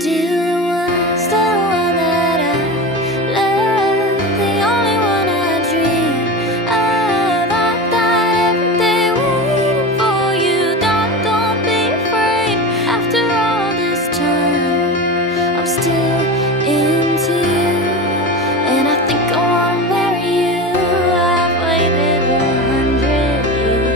still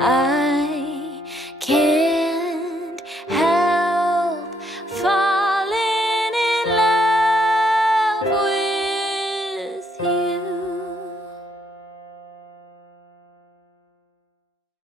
I